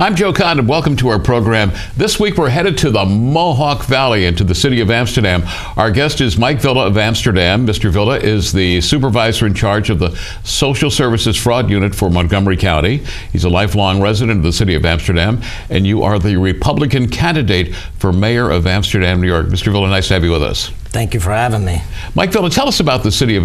I'm Joe Condon. Welcome to our program. This week we're headed to the Mohawk Valley and to the city of Amsterdam. Our guest is Mike Villa of Amsterdam. Mr. Villa is the supervisor in charge of the Social Services Fraud Unit for Montgomery County. He's a lifelong resident of the city of Amsterdam, and you are the Republican candidate for mayor of Amsterdam, New York. Mr. Villa, nice to have you with us. Thank you for having me. Mike Villa, tell us about the city of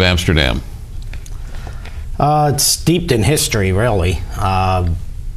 Amsterdam. Uh, it's steeped in history, really. Uh,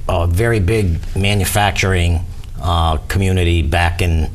a very big manufacturing uh, community back in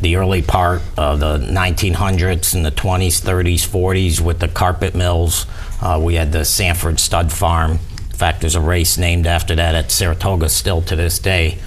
the early part of the 1900s and the 20s, 30s, 40s with the carpet mills. Uh, we had the Sanford Stud Farm. In fact, there's a race named after that at Saratoga still to this day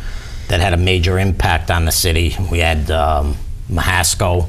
that had a major impact on the city. We had um, Mohasco.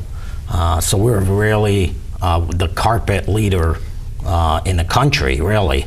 Uh, so we were really uh, the carpet leader uh, in the country, really.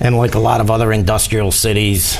And like a lot of other industrial cities,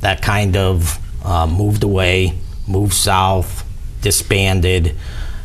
that kind of uh, moved away, moved south, disbanded,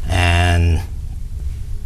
and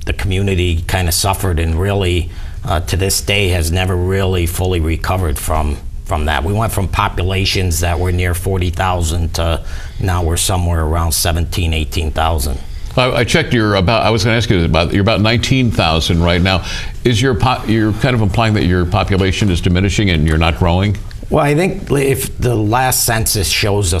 the community kind of suffered and really, uh, to this day, has never really fully recovered from from that. We went from populations that were near 40,000 to now we're somewhere around 17, 18,000. I checked your about. I was going to ask you about. You're about nineteen thousand right now. Is your po- you're kind of implying that your population is diminishing and you're not growing? Well, I think if the last census shows a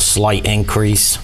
slight increase,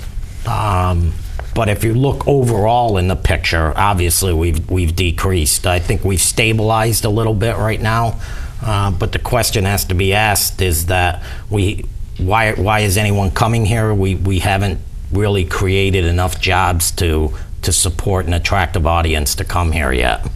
um, but if you look overall in the picture, obviously we've we've decreased. I think we've stabilized a little bit right now. Uh, but the question has to be asked: Is that we why why is anyone coming here? We we haven't really created enough jobs to to support an attractive audience to come here yet.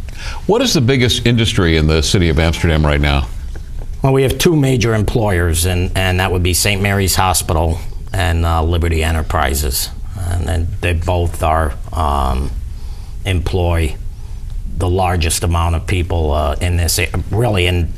What is the biggest industry in the city of Amsterdam right now? Well, we have two major employers, and, and that would be St. Mary's Hospital and uh, Liberty Enterprises. And, and they both are um, employ the largest amount of people uh, in this, really in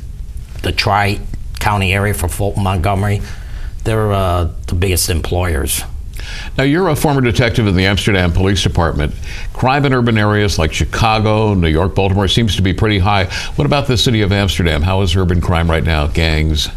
the Tri County area for Fulton Montgomery. They're uh, the biggest employers. Now, you're a former detective in the Amsterdam Police Department. Crime in urban areas like Chicago, New York, Baltimore seems to be pretty high. What about the city of Amsterdam? How is urban crime right now? Gangs?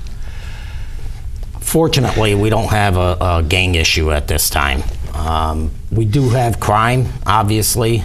Fortunately, we don't have a, a gang issue at this time. Um, we do have crime, obviously.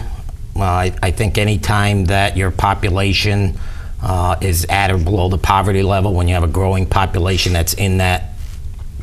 Uh, I, I, think any time that your population uh, is at or below the poverty level, when you have a growing population that's in that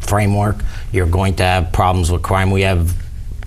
framework, you're going to have problems with crime. We have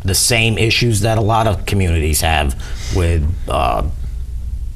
the same issues that a lot of communities have with uh,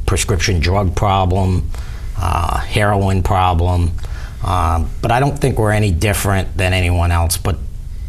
prescription drug problem, uh, heroin problem. Uh, but I don't think we're any different than anyone else. But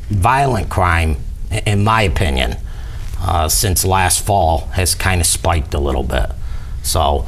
violent crime, in my opinion, uh, since last fall has kind of spiked a little bit. So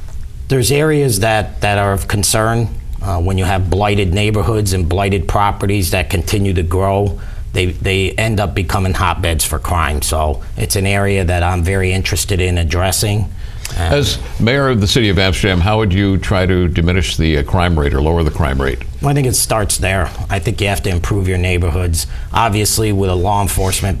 there's areas that, that are of concern uh, when you have blighted neighborhoods and blighted properties that continue to grow, they, they end up becoming hotbeds for crime. So it's an area that I'm very interested in addressing. As mayor of the city of Amsterdam, how would you try to diminish the uh, crime rate or lower the crime rate? Well, I think it starts there. I think you have to improve your neighborhoods. Obviously, with a law enforcement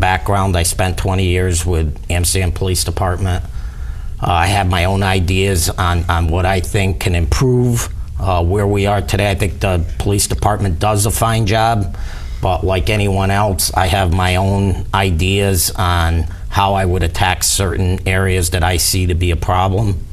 background, I spent 20 years with Amsterdam Police Department. Uh, I have my own ideas on, on what I think can improve uh, where we are today. I think the police department does a fine job, but like anyone else, I have my own ideas on how I would attack certain areas that I see to be a problem.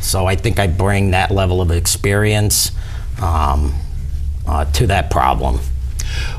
So I think I bring that level of experience um, uh, to that problem.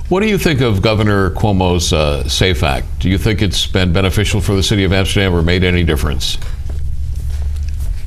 What do you think of Governor Cuomo's uh, SAFE Act? Do you think it's been beneficial for the city of Amsterdam or made any difference?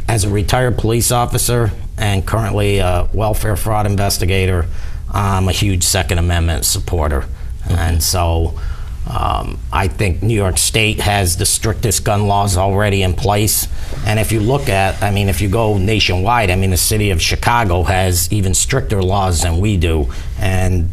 As a retired police officer, and currently a welfare fraud investigator. I'm a huge Second Amendment supporter. Okay. And so um, I think New York State has the strictest gun laws already in place. And if you look at, I mean, if you go nationwide, I mean, the city of Chicago has even stricter laws than we do. And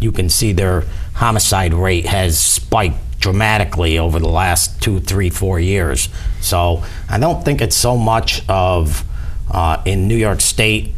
you can see their homicide rate has spiked dramatically over the last two, three, four years. So I don't think it's so much of uh, in New York State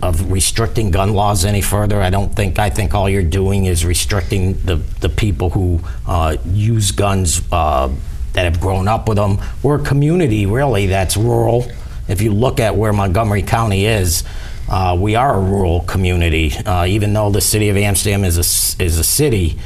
of restricting gun laws any further. I don't think. I think all you're doing is restricting the the people who uh, use guns uh, that have grown up with them. We're a community really that's rural. If you look at where Montgomery County is, uh, we are a rural community. Uh, even though the city of Amsterdam is a, is a city,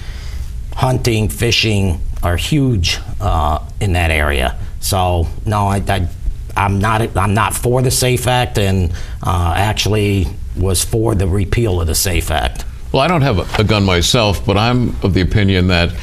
hunting, fishing are huge uh, in that area. So no, I, I, I'm not I'm not for the Safe Act, and uh, actually was for the repeal of the Safe Act. Well, I don't have a gun myself, but I'm of the opinion that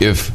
if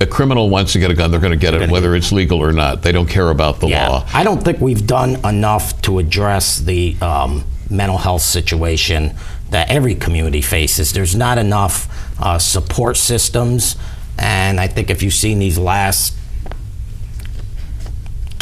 a criminal wants to get a gun, they're going to get it, whether it's legal or not. They don't care about the Yeah, law. I don't think we've done enough to address the um, mental health situation that every community faces. There's not enough uh, support systems, and I think if you've seen these last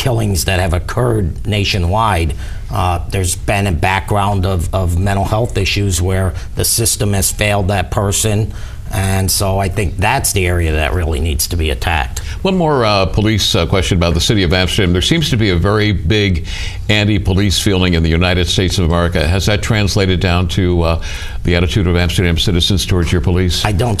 killings that have occurred nationwide, uh, there's been a background of, of mental health issues where the system has failed that person. And so I think that's the area that really needs to be attacked. One more uh, police uh, question about the city of Amsterdam. There seems to be a very big anti-police feeling in the United States of America. Has that translated down to uh, the attitude of Amsterdam citizens towards your police? I don't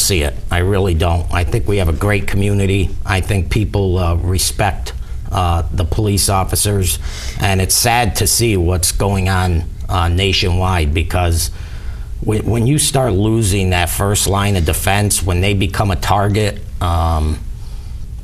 see it. I really don't. I think we have a great community. I think people uh, respect uh, the police officers, and it's sad to see what's going on uh, nationwide because when, when you start losing that first line of defense, when they become a target, um,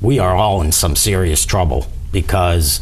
we are all in some serious trouble because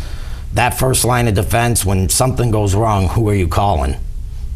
that first line of defense, when something goes wrong, who are you calling?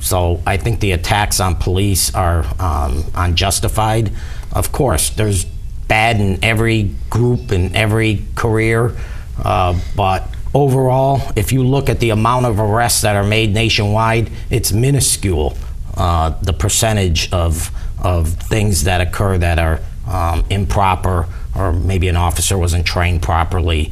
So I think the attacks on police are um, unjustified. Of course, there's bad in every group and every career, uh, but overall, if you look at the amount of arrests that are made nationwide, it's minuscule. Uh, the percentage of of things that occur that are um, improper, or maybe an officer wasn't trained properly,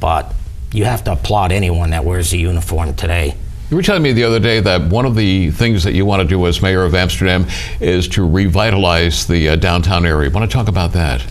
but you have to applaud anyone that wears a uniform today. You were telling me the other day that one of the things that you want to do as mayor of Amsterdam is to revitalize the uh, downtown area. Want to talk about that?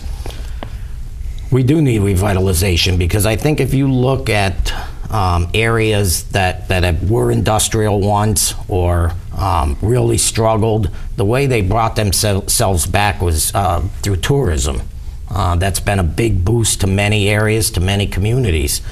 We do need revitalization because I think if you look at um, areas that, that have, were industrial once or um, really struggled, the way they brought themselves back was uh, through tourism. Uh, that's been a big boost to many areas, to many communities.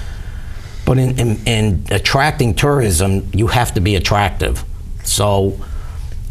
But in, in, in attracting tourism, you have to be attractive. So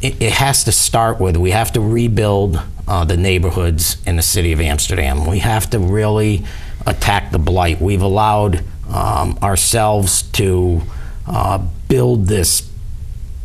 it, it has to start with we have to rebuild uh, the neighborhoods in the city of Amsterdam. We have to really attack the blight. We've allowed um, ourselves to uh, build this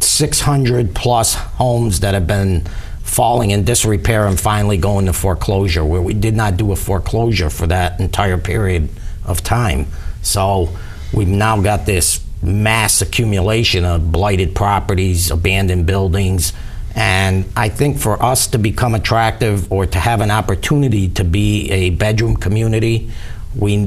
600 plus homes that have been falling in disrepair and finally going to foreclosure, where we did not do a foreclosure for that entire period of time. So we've now got this mass accumulation of blighted properties, abandoned buildings. And I think for us to become attractive or to have an opportunity to be a bedroom community, we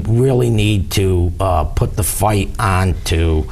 really need to uh, put the fight on to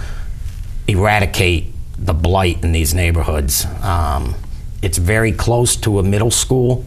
eradicate the blight in these neighborhoods. Um, it's very close to a middle school,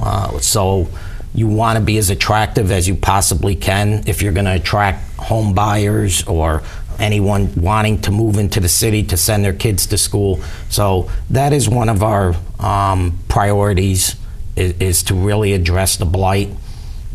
uh, so you want to be as attractive as you possibly can if you're going to attract home buyers or anyone wanting to move into the city to send their kids to school. So that is one of our um, priorities is, is, to really address the blight.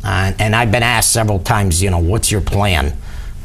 Uh, and I've been asked several times, you know, what's your plan?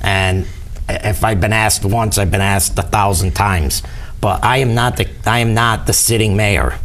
And if I've been asked once, I've been asked a thousand times. But I am not the I am not the sitting mayor.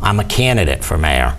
I'm a candidate for mayor.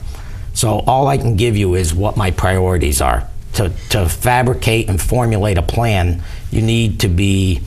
So all I can give you is what my priorities are. To, to fabricate and formulate a plan, you need to be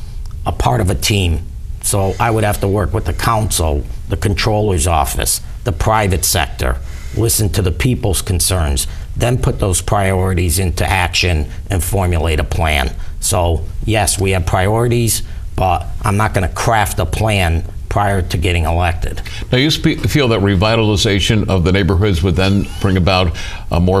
a part of a team. So I would have to work with the council, the controller's office, the private sector, listen to the people's concerns, then put those priorities into action and formulate a plan. So, yes, we have priorities, but I'm not going to craft a plan prior to getting elected. Now, you feel that revitalization of the neighborhoods would then bring about uh, more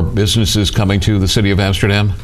businesses coming to the city of Amsterdam?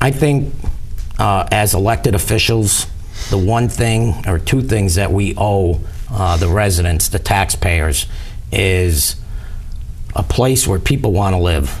I think uh, as elected officials, the one thing or two things that we owe uh, the residents, the taxpayers, is a place where people want to live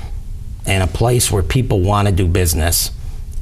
and a place where people want to do business.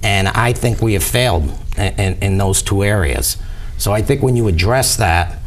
And I think we have failed in, in, in those two areas. So I think when you address that,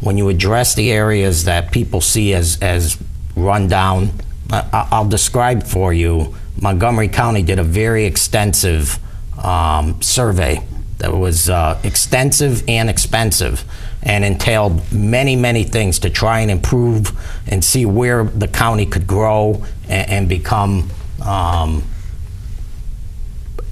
when you address the areas that people see as, as run down, I'll describe for you. Montgomery County did a very extensive um, survey that was uh, extensive and expensive. and entailed many, many things to try and improve and see where the county could grow and, and become um,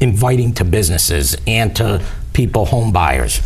inviting to businesses and to people, home buyers.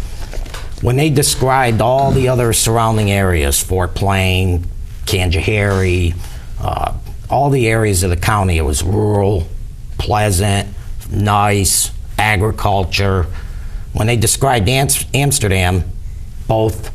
When they described all the other surrounding areas, Fort Plain, Canajoharie, uh, all the areas of the county, it was rural, pleasant, nice, agriculture. When they described Amsterdam, both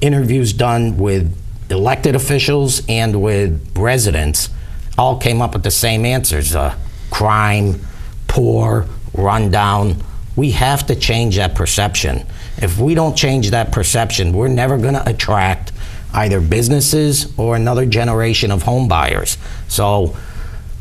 interviews done with elected officials and with residents all came up with the same answers uh, crime, poor, rundown. We have to change that perception. If we don't change that perception, we're never going to attract either businesses or another generation of home buyers. So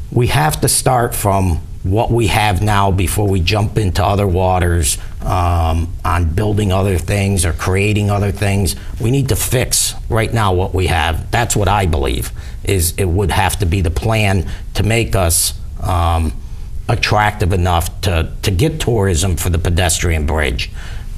we have to start from what we have now before we jump into other waters um, on building other things or creating other things. We need to fix right now what we have. That's what I believe is it would have to be the plan to make us um, attractive enough to, to get tourism for the pedestrian bridge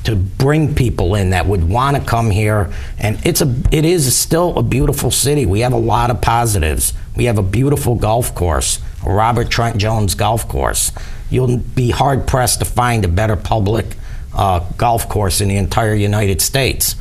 to bring people in that would want to come here and it's a it is still a beautiful city we have a lot of positives we have a beautiful golf course Robert Trent Jones Golf Course. You'll be hard pressed to find a better public uh, golf course in the entire United States.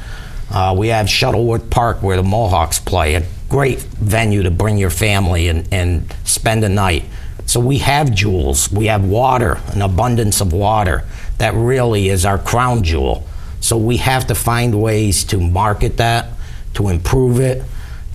Uh, we have Shuttleworth Park where the Mohawks play, a great venue to bring your family and, and spend a night. So we have jewels. We have water, an abundance of water. That really is our crown jewel. So we have to find ways to market that, to improve it,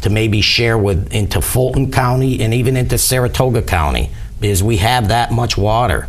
to maybe share with into Fulton County and even into Saratoga County because we have that much water.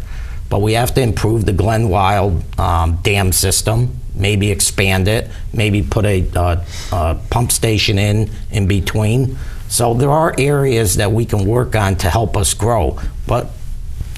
But we have to improve the Glen Wild um, dam system, maybe expand it, maybe put a, uh, a pump station in in between. So there are areas that we can work on to help us grow, but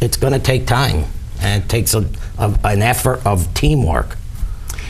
it's going to take time and it takes a, a, an effort of teamwork.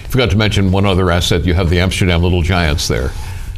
Forgot to mention one other asset. You have the Amsterdam Little Giants there.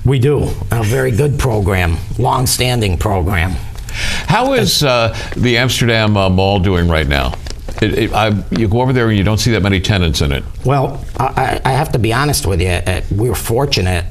We do. A very good program, long standing program. How is uh, the Amsterdam uh, Mall doing right now? It, it, I, you go over there and you don't see that many tenants in it. Well, I, I have to be honest with you. Uh, we were fortunate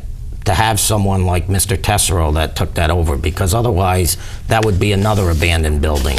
to have someone like Mr. Tessero that took that over because otherwise that would be another abandoned building.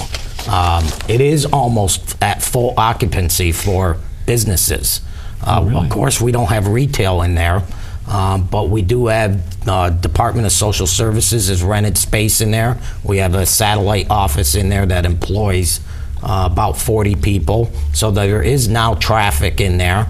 Um, it is almost at full occupancy for businesses. Uh, oh, really? Of course, we don't have retail in there. Um, but we do have uh, Department of Social Services has rented space in there. We have a satellite office in there that employs uh, about 40 people. So there is now traffic in there.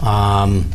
Um,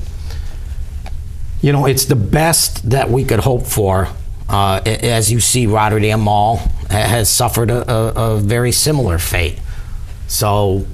you know, it's the best that we could hope for. Uh, as you see, Rotterdam Mall has suffered a, a, a very similar fate. So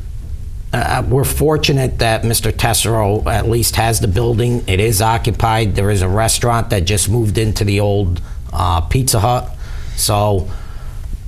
uh, we're fortunate that Mr. Tessero at least has the building. It is occupied. There is a restaurant that just moved into the old uh, Pizza Hut. So,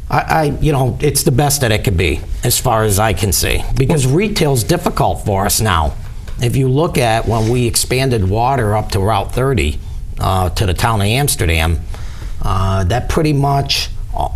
I, I, you know, it's the best that it could be as far as I can see because retail is difficult for us now. If you look at when we expanded water up to Route 30 uh, to the town of Amsterdam, uh, that pretty much uh,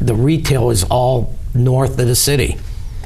the retail is all north of the city.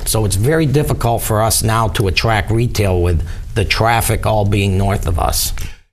So it's very difficult for us now to attract retail with the traffic all being north of us.